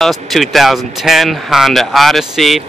2010 Honda Odyssey,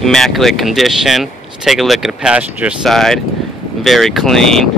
immaculate condition. Let's take a look at the passenger side. Very clean.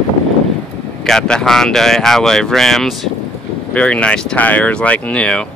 Got the Honda alloy rims. Very nice tires, like new.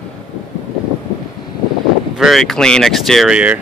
Very clean exterior.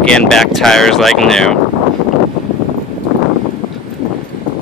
Again, back tires like new.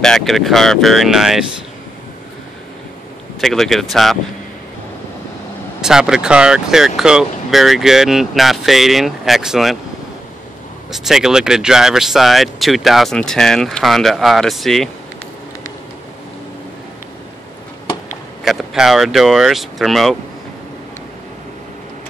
Back of the car, very nice. Take a look at the top. Top of the car, clear coat, very good, not fading, excellent. Let's take a look at the driver's side, 2010 Honda Odyssey. Got the power doors, remote,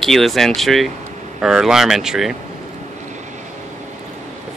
keyless entry, or alarm entry,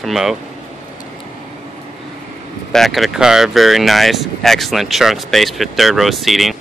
remote. Back of the car, very nice, excellent trunk space for third row seating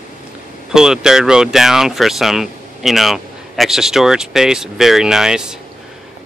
pull the third row down for some, you know, extra storage space. Very nice.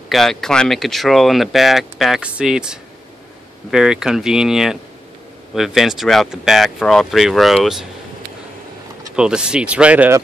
Got climate control in the back, back seats. Very convenient with vents throughout the back for all three rows. Let's pull the seats right up.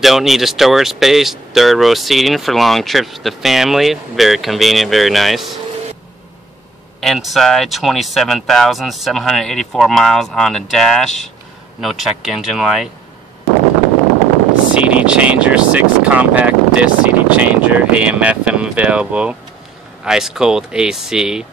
Don't need a storage space. Third row seating for long trips with the family. Very convenient, very nice. Inside 27,784 miles on the dash no check engine light. CD changer, 6 compact disc CD changer, AM FM available, ice cold AC.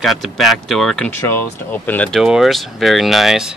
Got the back door controls to open the doors, very nice.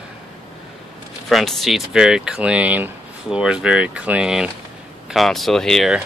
Front seats very clean, floor is very clean, console here.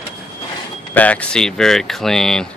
Back seat very clean,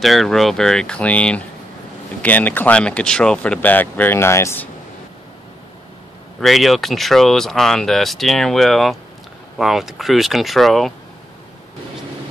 third row very clean. Again, the climate control for the back, very nice radio controls on the steering wheel along with the cruise control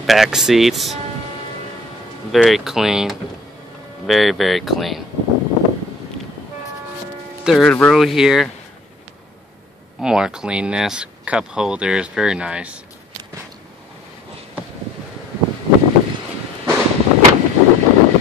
back seats very clean very very clean. Third row here more cleanness cup holders very nice.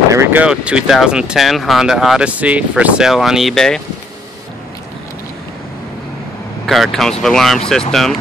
There we go 2010 Honda Odyssey for sale on eBay car comes with alarm system.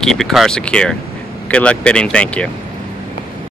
Keep your car secure. Good luck bidding, thank you.